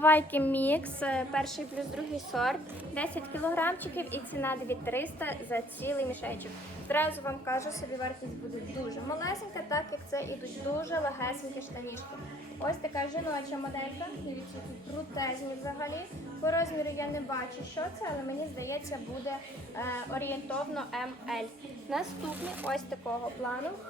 Вайки мікс, е, перший плюс другий сорт, 10 кілограмчиків і ціна 2300 за цілий мішечок. Зразу вам кажу, собі вартість буде дуже малесенька, так як це ідуть дуже легесенькі штанішки. Ось така жіноча моделька, дивіться, крутезні взагалі. По розміру я не бачу, що це, але мені здається, буде е, орієнтовно ML. Наступні ось такого плану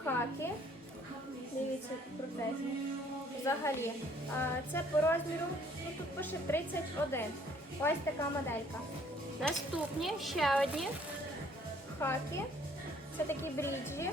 хаки. Дивіться, крутезні. Взагалі, це по розміру, ну тут пише 31. Ось така моделька. Наступні ще одні хаки. Це такі бріджі.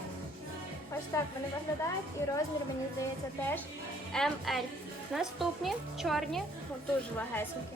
Ось так вони виглядають. І розмір, мені здається, теж ML. Наступні чорні, ну, дуже легесенькі.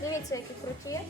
Дивіться, які круті.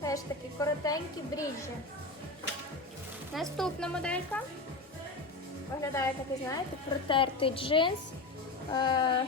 Теж такі коротенькі бріджі. Наступна моделька. Виглядає, ви знаєте, протертий джинс. Е,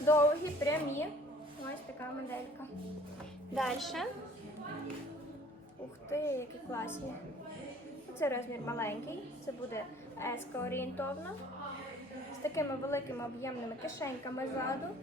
довгі, прямі. Ось така моделька. Далі. Ух ти, які класні. Це розмір маленький. Це буде еска орієнтовно. З такими великими об'ємними кишеньками ззаду.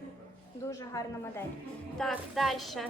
Дуже гарна модель. Так, далі.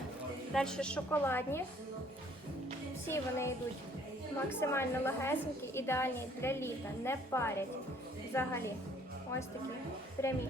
Далі шоколадні. Всі вони йдуть максимально легесенькі, ідеальні для літа, не парять взагалі. Ось такі прямі.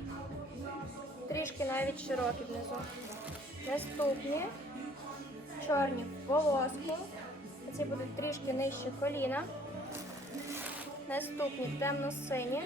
Трішки навіть широкі внизу. Наступні чорні в полоску. Ці будуть трішки нижче коліна. Наступні темно-сині.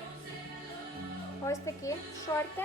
Ось такі шорти.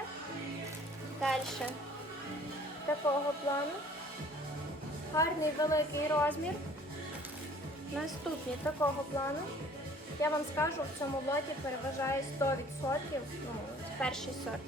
Далі такого плану. Гарний великий розмір. Наступні такого плану. Я вам скажу, в цьому лоті переважає 100% ну, перший сорт.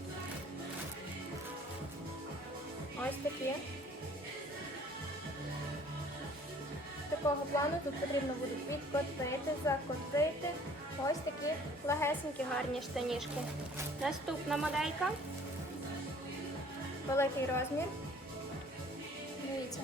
Ось такі. Такого плану тут потрібно буде підкотити, закотити. Ось такі легесенькі гарні штанішки. Наступна моделька. Великий розмір. Дивіться.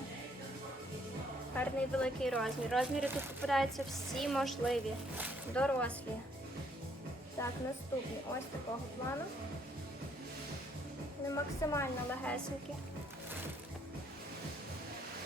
Гарний великий розмір. Розміри тут попадаються всі можливі, дорослі. Так, наступні ось такого плану. Вони максимально легесенькі.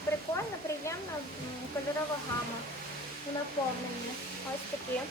Прикольна, приємна кольорова гама. У наповненні. Ось такі.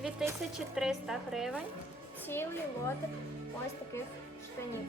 2300 гривень. Цілий лотик ось таких штанів.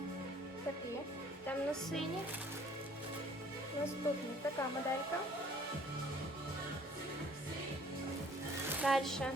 Такі. Темно-сині. Наступна така моделька. Далі.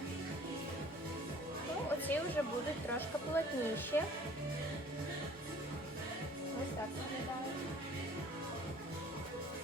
Ну, оці вже будуть трошки плотніші. Ось так виглядає.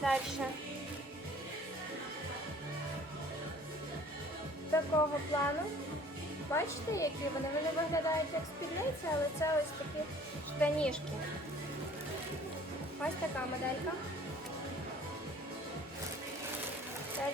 Далі. Такого плану. Бачите, які вони? Вони виглядають як спідниці, але це ось такі штанішки. Ось така моделька.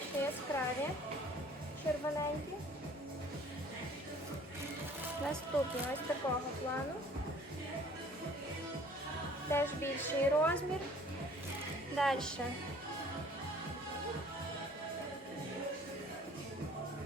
Далі яскраві, червоненькі. Наступні ось такого плану. Теж більший розмір. Далі.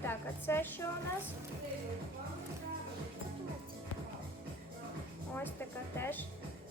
Так, а це що у нас? Ось така теж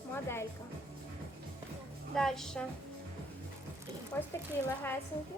моделька. Далі. Ось такі легесенькі.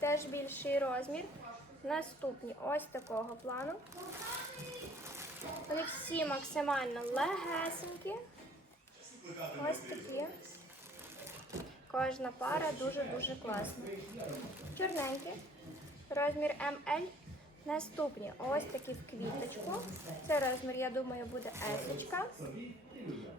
Теж більший розмір. Наступні ось такого плану. Вони всі максимально легесенькі. Ось такі. Кожна пара дуже-дуже класна. Чорненькі. Розмір ML. Наступні ось такі в квіточку. Це розмір, я думаю, буде есочка.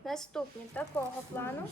Наступні такого плану.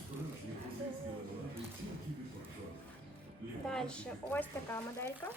Далі ось така моделька.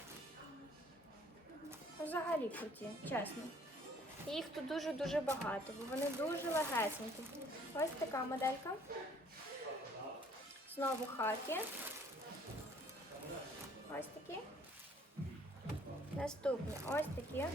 Взагалі круті, чесно. Їх тут дуже-дуже багато, бо вони дуже легесенькі. Ось така моделька. Знову хакі. Ось такі. Наступні ось такі.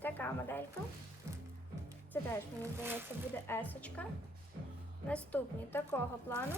Така моделька. Це теж, мені здається, буде есочка. Наступні такого плану.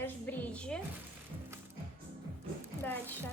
Теж бріджі. Далі.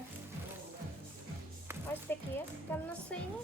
Ось такі темно-сині.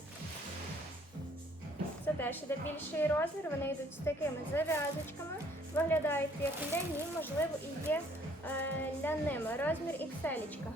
Це теж іде більший розмір, вони йдуть з такими зав'язочками, виглядають як ляні, можливо, і є е, ляними. Розмір XL.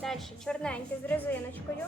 Далі чорненькі з резиночкою.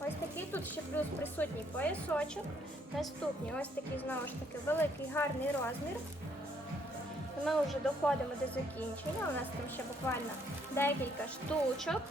Ось такий тут ще плюс присутній поясочок. Наступні ось такий знову ж таки великий гарний розмір. Ми вже доходимо до закінчення. У нас там ще буквально декілька штучок.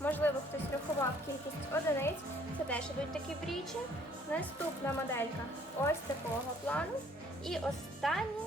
Можливо, хтось рахував кількість одиниць. Це теж ідуть такі брічі. Наступна моделька ось такого плану. І останні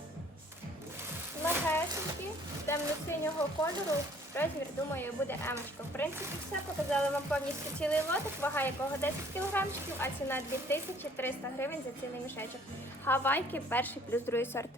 легесенькі темно-синього кольору. Розмір, думаю, буде емочка. В принципі, все показали вам повністю цілий лотик, вага якого 10 кілограмчиків, а ціна 2300 гривень за цілий мішечок. Гавайки перший плюс другий сорт.